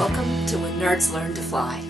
Welcome to When Nerds Learn to Fly.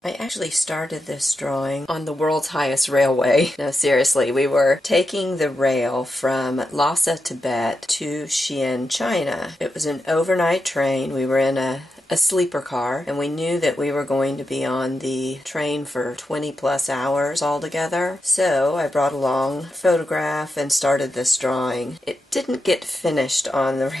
I actually started this drawing on the world's highest railway. No, seriously, we were taking the rail from Lhasa, Tibet to Xi'an, China. It was an overnight train. We were in a a sleeper car, and we knew that we were going to be on the train for 20 plus hours altogether. So I brought along a photograph and started this drawing. It didn't get finished on the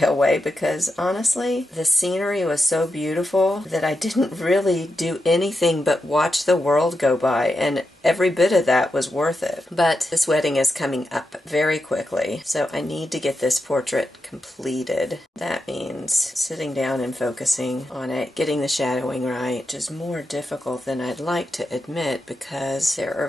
railway because honestly, the scenery was so beautiful that I didn't really do anything but watch the world go by, and every bit of that was worth it. But this wedding is coming up very quickly, so I need to get this portrait completed. That means sitting down and focusing on it, getting the shadowing right, which is more difficult than I'd like to admit because there are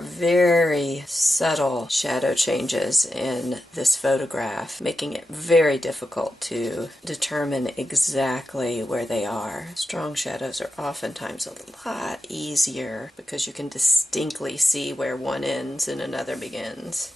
very subtle shadow changes in this photograph, making it very difficult to determine exactly where they are. Strong shadows are oftentimes a lot easier because you can distinctly see where one ends and another begins.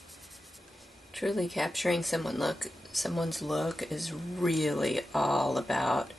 Truly capturing someone look someone's look is really all about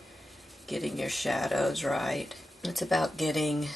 getting your shadows right. It's about getting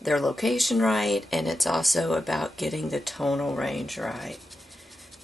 their location right and it's also about getting the tonal range right.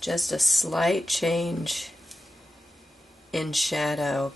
Just a slight change in shadow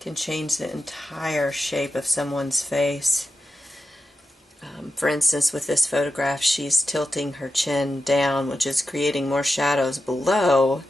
can change the entire shape of someone's face. Um, for instance, with this photograph, she's tilting her chin down, which is creating more shadows below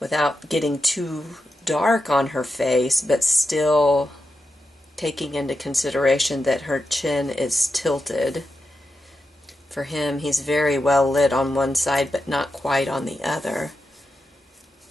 without getting too dark on her face, but still taking into consideration that her chin is tilted. For him, he's very well lit on one side, but not quite on the other.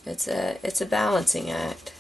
It's a it's a balancing act.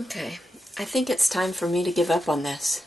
Okay, I think it's time for me to give up on this.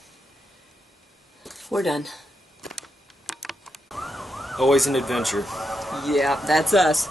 We're done. Always an adventure. Yeah, that's us.